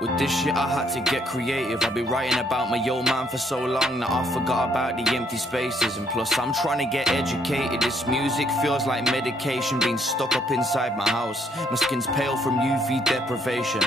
With this shit, I had to get creative. I've been writing about my old man for so long that I forgot about the empty spaces. And plus, I'm trying to get educated. This music feels like medication being stuck up inside my house. My skin's pale from UV deprivation.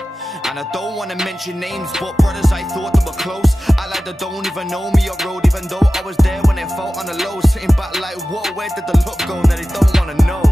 And I don't want to mention names, but brothers I thought they were close. I like they don't even know me or road, even though I was there when they felt on the low. Sitting back like, whoa, where did the look go? Now they don't want to know.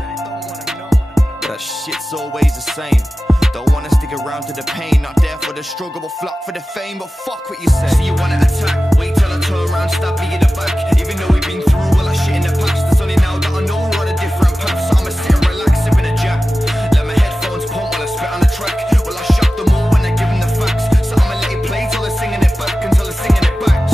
But that shit's always the same. Don't wanna stick around to the pain, not there for the struggle, but flock for the fame. But fuck what you say. So you wanna attack? Wait till I turn around, stab me in the back. Even though we've been through all that shit in the past,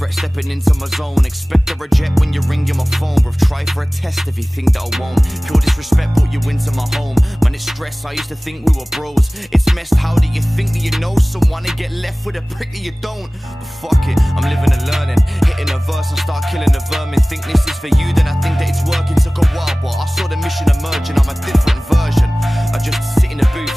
threat stepping into my zone. Expect a reject when you're ringing my phone, bro. Try for a test if you think that I won't. Pure disrespect put you into my home. Man, it's stress. I used to think we were bros. It's messed. How do you think that you know someone and get left with a prick that you don't? But fuck it, I'm living and learning. Hitting a verse and start killing the vermin. Think this is for you, then I think that it's working. Took a while, but I saw the mission emerging. I'm a different version. I just sit in the booth,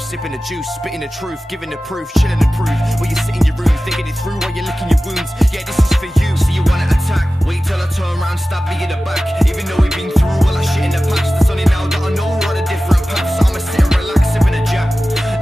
sipping the juice, spitting the truth, giving the proof, chilling the proof. While you sit in your room, thinking it through while you're licking your wounds. Yeah, this turn around, stab me in the back. Even though we've been through all that shit in the past, it's only now that I know we're on a different path. So I'ma sit and relax, sipping a jack.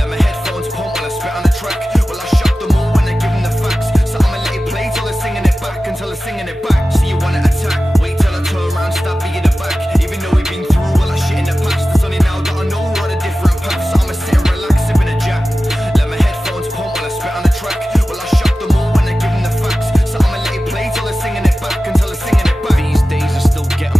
Let my headphones pump while I spit on the track. Well, I shock them all when I give them the facts. So I'ma let it play till they're singing it back until they're singing it back.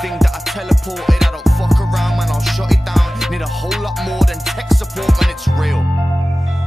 Think that I teleported. I don't fuck around, man, I'll shut it down. Need a whole lot more than tech support, man, it's real.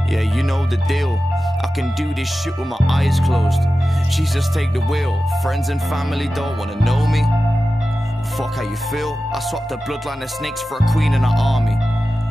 Yeah, you know the deal. I can do this shit with my eyes closed. Jesus, take the wheel. Friends and family don't wanna know me. Fuck how you feel. I swapped the bloodline of snakes for a queen and an army.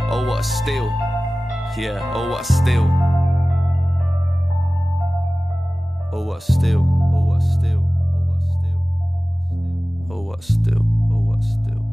Oh, what a steal. Yeah, oh, what a steal. Oh, what a steal. Oh, what a steal oh what still, oh what still.